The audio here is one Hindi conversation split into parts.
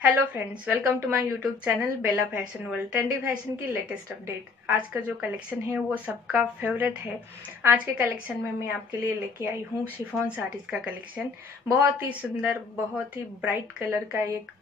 Hello friends welcome to my YouTube channel Bela fashion world trendy fashion की लेटेस्ट अपडेट आज का जो कलेक्शन है, वो सबका फेवरेट है. आज के कलेक्शन में मैं आपके लिए लेके आई हूँ शिफॉन साड़ीज का कलेक्शन बहुत ही सुंदर, बहुत ही ब्राइट कलर का एक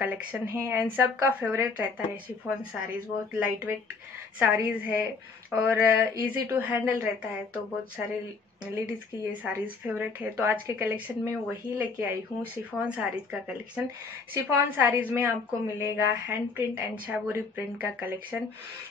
कलेक्शन है एंड सबका फेवरेट रहता है शिफॉन साड़ीज. बहुत लाइट वेट साड़ीज है और इजी टू हैंडल रहता है तो बहुत सारे लेडीज़ की ये साड़ीज़ फेवरेट है। तो आज के कलेक्शन में वही लेके आई हूँ शिफॉन साड़ीज़ का कलेक्शन शिफॉन साड़ीज़ में आपको मिलेगा hand print and shibori print का कलेक्शन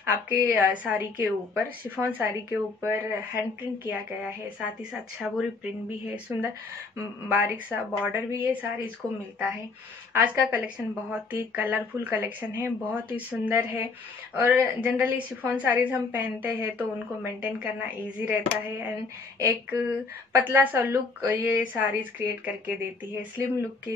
आपके साड़ी के ऊपर शिफॉन साड़ी के ऊपर हैंड प्रिंट किया गया है। साथ ही साथ शाबोरी प्रिंट भी है। सुंदर बारीक सा बॉर्डर भी ये साड़ीज़ को मिलता है। आज का कलेक्शन बहुत ही कलरफुल कलेक्शन है, बहुत ही सुंदर है। और जनरली शिफॉन साड़ीज़ हम पहनते हैं तो उनको मेंटेन करना ईजी रहता है। एंड एक एक पतला सा लुक ये साड़ीज क्रिएट करके देती है। स्लिम लुक के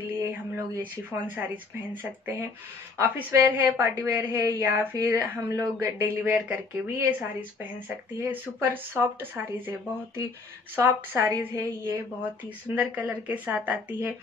लिए हम लोग ये शिफॉन साड़ीज पहन सकते हैं। ऑफ़िस वेयर है पार्टी वेयर है, या फिर हम लोग डेली वेयर करके भी ये साड़ीज पहन सकती है। सुपर सॉफ्ट साड़ीज है, बहुत ही सॉफ्ट साड़ीज है। ये बहुत ही सुंदर कलर के साथ आती है।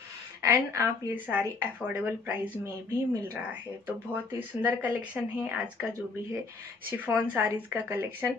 एंड आप ये साड़ी अफोर्डेबल प्राइस में भी मिल रहा है। तो बहुत ही सुंदर कलेक्शन है आज का जो भी है। शिफॉन साड़ीज का कलेक्शन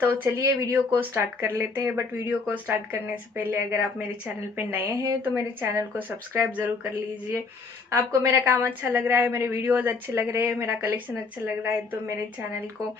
तो चलिए वीडियो को स्टार्ट कर लेते हैं बट वीडियो को स्टार्ट करने से पहले अगर आप मेरे चैनल पे नए हैं तो मेरे चैनल को सब्सक्राइब ज़रूर कर लीजिए। आपको मेरा काम अच्छा लग रहा है, मेरे वीडियोस अच्छे लग रहे हैं, मेरा कलेक्शन अच्छा लग रहा है तो मेरे चैनल को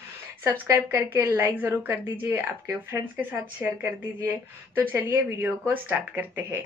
सब्सक्राइब करके लाइक ज़रूर कर दीजिए, आपके फ्रेंड्स के साथ शेयर कर दीजिए। तो चलिए वीडियो को स्टार्ट करते हैं।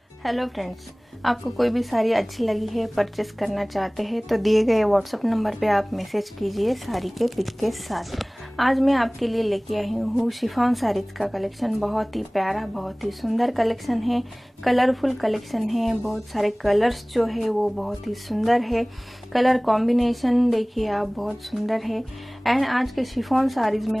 हेलो फ्रेंड्स आपको कोई भी साड़ी अच्छी लगी है परचेस करना चाहते हैं तो दिए गए व्हाट्सअप नंबर पे आप मैसेज कीजिए साड़ी के, पिक के साथ। आज मैं आपके लिए लेके आई हूँ शिफॉन साड़ीज का कलेक्शन। बहुत ही प्यारा, बहुत ही सुंदर कलेक्शन है। कलरफुल कलेक्शन है। बहुत सारे कलर्स जो है वो बहुत ही सुंदर है। कलर कॉम्बिनेशन देखिए आप, बहुत सुंदर है। एंड आज के शिफॉन साड़ीज में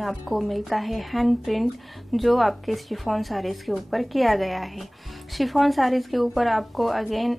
आपको मिलता है हैंड प्रिंट जो आपके शिफॉन साड़ीज के ऊपर किया गया है। शिफॉन साड़ीज के ऊपर आपको अगेन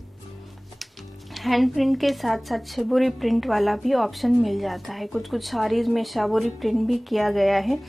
हैंड प्रिंट के साथ साथ शबोरी प्रिंट वाला भी ऑप्शन मिल जाता है। कुछ कुछ साड़ीज में शबोरी प्रिंट भी किया गया है।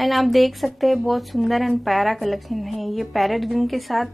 एंड आप देख सकते हैं, बहुत सुंदर एंड प्यारा कलेक्शन है। ये पैरेट ग्रीन के साथ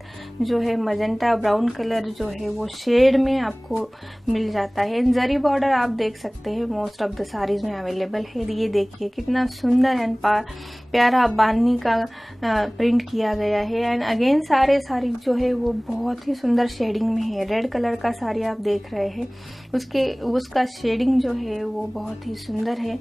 जो है मजेंटा ब्राउन कलर जो है, वो शेड में आपको मिल जाता है। एंड जरी बॉर्डर आप देख सकते हैं मोस्ट ऑफ़ द साड़ीज में अवेलेबल है। ये देखिए, कितना सुंदर एंड प्यारा बानी का प्रिंट किया गया है। एंड अगेन सारे साड़ी जो है, वो बहुत ही सुंदर शेडिंग में है। रेड कलर का साड़ी आप देख रहे हैं। उसके, उसका शेडिंग जो है, वो बहुत ही सुंदर है।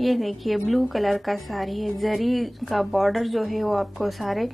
ये देखिए ब्लू कलर का साड़ी है। जरी का बॉर्डर जो है वो आपको सारे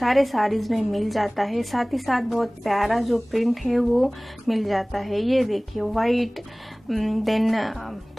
सारे साड़ीज में मिल जाता है। साथ ही साथ बहुत प्यारा जो प्रिंट है वो मिल जाता है। ये देखिए वाइट देन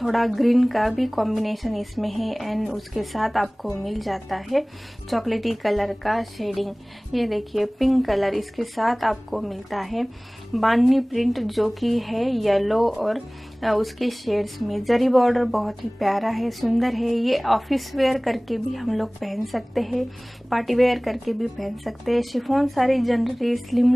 थोड़ा ग्रीन का भी कॉम्बिनेशन इसमें है एंड उसके साथ आपको मिल जाता है चॉकलेटी कलर का शेडिंग ये देखिए पिंक कलर इसके साथ आपको मिलता है। बानी प्रिंट जो कि है येलो और उसके शेड्स में। जरी बॉर्डर बहुत ही प्यारा है, सुंदर है। ये ऑफ़िस वेयर करके भी हम लोग पहन सकते हैं पार्टी वेयर करके भी पहन सकते हैं। शिफोन सारी जनरली स्लिम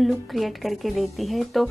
लुक क्रिएट करके देती है। तो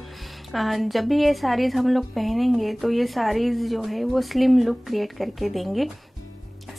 जब भी ये साड़ीज हम लोग पहनेंगे तो ये साड़ीज जो है, वो स्लिम लुक क्रिएट करके देंगे।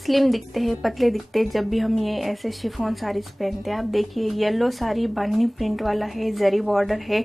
स्लिम दिखते हैं, पतले दिखते हैं। जब भी हम ये ऐसे शिफोन साड़ीज पहनते हैं, आप देखिए येलो साड़ी बानी प्रिंट वाला है जरी बॉर्डर है।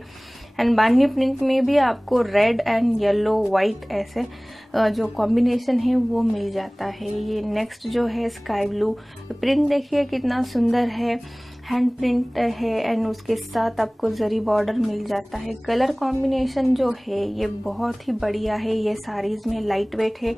एंड बानी प्रिंट में भी आपको रेड एंड येलो वाइट ऐसे जो कॉम्बिनेशन है, वो मिल जाता है। ये नेक्स्ट जो है स्काई ब्लू प्रिंट देखिए, कितना सुंदर है। हैंड प्रिंट है एंड उसके साथ आपको जरी बॉर्डर मिल जाता है। कलर कॉम्बिनेशन जो है, ये बहुत ही बढ़िया है। ये साड़ीज में लाइट वेट है।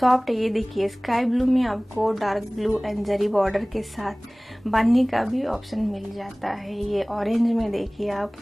सॉफ्ट है, ये देखिए स्काई ब्लू में आपको dark blue and zari border के साथ बांधने का भी ऑप्शन मिल जाता है। ये ऑरेंज में देखिए आप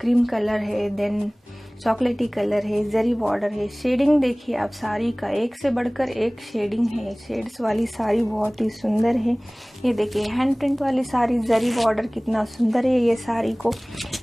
क्रीम कलर है देन चॉकलेटी कलर है, जरी बॉर्डर है। शेडिंग देखिए आप साड़ी का, एक से बढ़कर एक शेडिंग है। शेड्स वाली साड़ी बहुत ही सुंदर है। ये देखिए, हैंड प्रिंट वाली साड़ी जरी बॉर्डर कितना सुंदर है ये साड़ी को।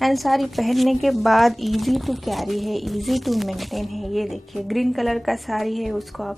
एंड साड़ी पहनने के बाद इजी टू कैरी है इजी टू मेंटेन है। ये देखिए ग्रीन कलर का साड़ी है, उसको आप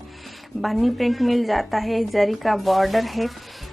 बानी प्रिंट मिल जाता है, जरी का बॉर्डर है।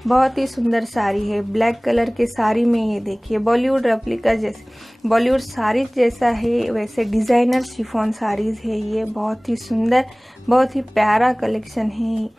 बहुत ही सुंदर साड़ी है ब्लैक कलर के साड़ी में ये देखिए बॉलीवुड रेप्लिका जैसे बॉलीवुड साड़ी जैसा है, वैसे डिज़ाइनर, शिफॉन साड़ीज है ये, बहुत ही सुंदर, बहुत ही प्यारा कलेक्शन है।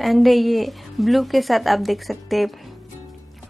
एंड ये ब्लू के साथ आप देख सकते हैं।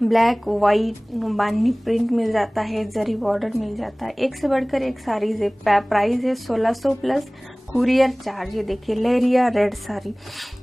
ब्लैक वाइट बानी प्रिंट मिल जाता है, जरी बॉर्डर मिल जाता है। एक से बढ़कर एक साड़ीज है प्राइस है 1600 प्लस कुरियर चार्ज ये देखिए, लेरिया रेड साड़ी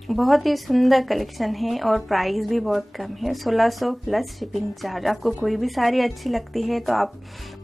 बहुत ही सुंदर कलेक्शन है और प्राइस भी बहुत कम है। 1600 प्लस शिपिंग चार्ज आपको कोई भी साड़ी अच्छी लगती है तो आप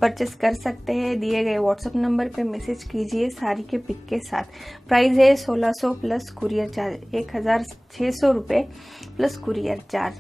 परचेस कर सकते हैं। दिए गए व्हाट्सएप नंबर पे मैसेज कीजिए साड़ी के पिक के साथ। प्राइस है 1600 प्लस कुरियर चार्ज एक हज़ार सौ प्लस कुरियर चार्ज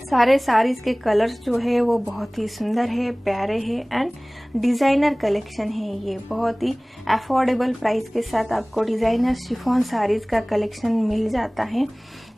सारे साड़ीज के कलर्स जो है वो बहुत ही सुंदर है, प्यारे है एंड डिज़ाइनर कलेक्शन है ये। बहुत ही अफोर्डेबल प्राइस के साथ आपको डिज़ाइनर शिफॉन साड़ीज का कलेक्शन मिल जाता है।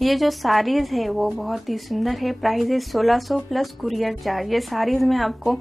ये जो साड़ीज है वो बहुत ही सुंदर है। प्राइस है 1600 प्लस कुरियर चार्ज ये साड़ीज में आपको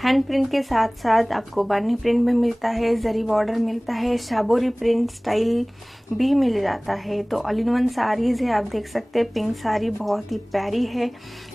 हैंड प्रिंट के साथ साथ आपको बानी प्रिंट भी मिलता है, जरी बॉर्डर मिलता है, शाबोरी प्रिंट स्टाइल भी मिल जाता है। तो ऑल इन वन साड़ीज़ है, आप देख सकते हैं, पिंक साड़ी बहुत ही प्यारी है।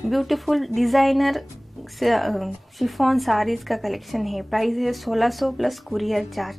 ब्यूटीफुल डिज़ाइनर शिफॉन साड़ीज का कलेक्शन है। प्राइस है 1600 प्लस कुरियर चार्ज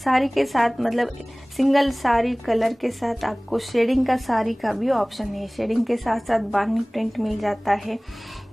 साड़ी के साथ मतलब सिंगल साड़ी कलर के साथ आपको शेडिंग का साड़ी का भी ऑप्शन है। शेडिंग के साथ साथ बानी प्रिंट मिल जाता है।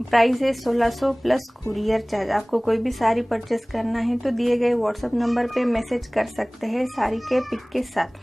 प्राइस है 1600 प्लस कुरियर चार्ज आपको कोई भी साड़ी परचेस करना है तो दिए गए व्हाट्सएप नंबर पे मैसेज कर सकते हैं साड़ी के पिक के साथ।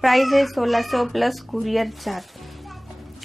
प्राइस है 1600 प्लस कुरियर चार्ज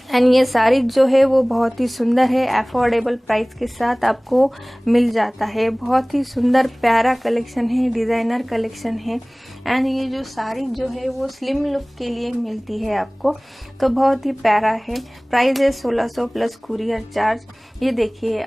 एंड ये साड़ी जो है वो बहुत ही सुंदर है अफोर्डेबल प्राइस के साथ आपको मिल जाता है। बहुत ही सुंदर प्यारा कलेक्शन है डिज़ाइनर कलेक्शन है। एंड ये जो साड़ी जो है वो स्लिम लुक के लिए मिलती है आपको तो बहुत ही प्यारा है। प्राइस है 1600 प्लस कुरियर चार्ज ये देखिए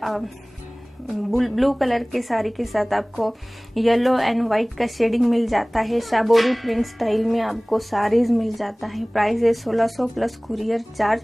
ब्लू कलर के साड़ी के साथ आपको येलो एंड व्हाइट का शेडिंग मिल जाता है। शाबोरी प्रिंट स्टाइल में आपको साड़ीज मिल जाता है। प्राइस है 1600 प्लस कुरियर चार्ज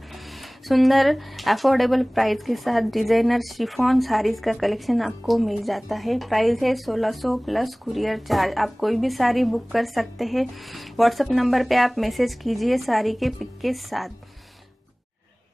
सुंदर अफोर्डेबल प्राइस के साथ डिज़ाइनर शिफॉन साड़ीज का कलेक्शन आपको मिल जाता है। प्राइस है 1600 प्लस कुरियर चार्ज आप कोई भी साड़ी बुक कर सकते हैं। व्हाट्सएप नंबर पे आप मैसेज कीजिए साड़ी के पिक के साथ।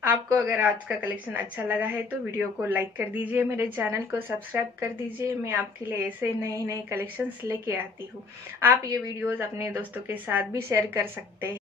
आपको अगर आज का कलेक्शन अच्छा लगा है तो वीडियो को लाइक कर दीजिए, मेरे चैनल को सब्सक्राइब कर दीजिए। मैं आपके लिए ऐसे नए नए कलेक्शंस लेके आती हूँ। आप ये वीडियोस अपने दोस्तों के साथ भी शेयर कर सकते हैं।